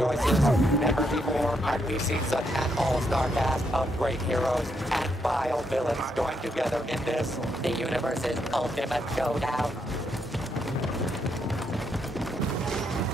galaxy rejoices. Never before had we seen such an all-star cast of great heroes and vile villains join together in this, the universe's ultimate showdown.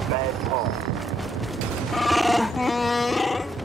Bad call.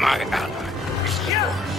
My ally is yours.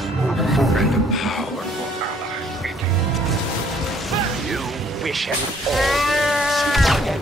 And a powerful ally waiting. You wish and Target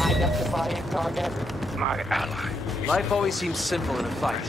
Identifying target. my ally. Life always seems simple in a fight.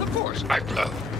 Of course, I blow.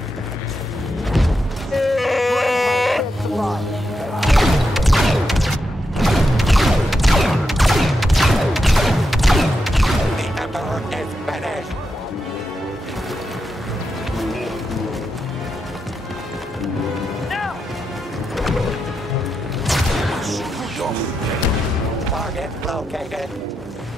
Target located.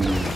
Mm-hmm.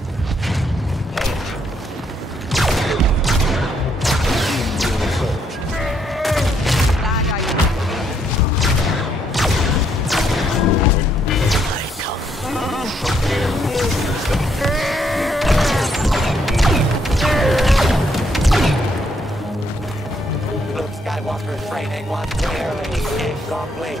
Training was clearly incomplete.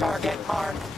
Target marked.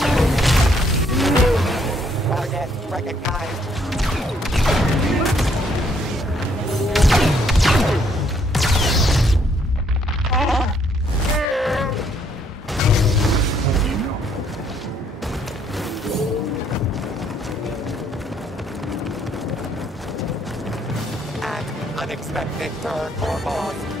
Unexpected turn for Bossk.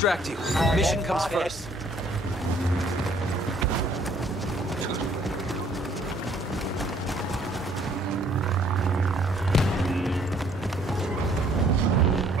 Distract you. Mission comes first.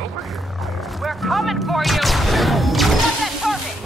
Over here. We're coming for you! Got that target!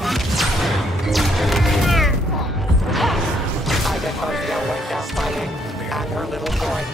Iden Versio went down fighting, and her little droid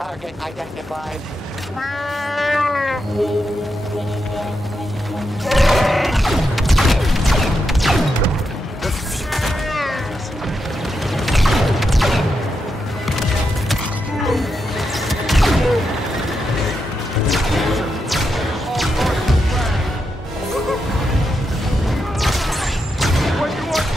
Target identified. Ah.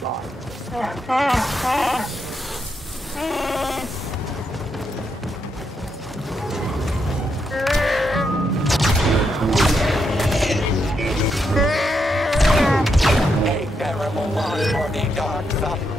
A terrible loss for the dark side.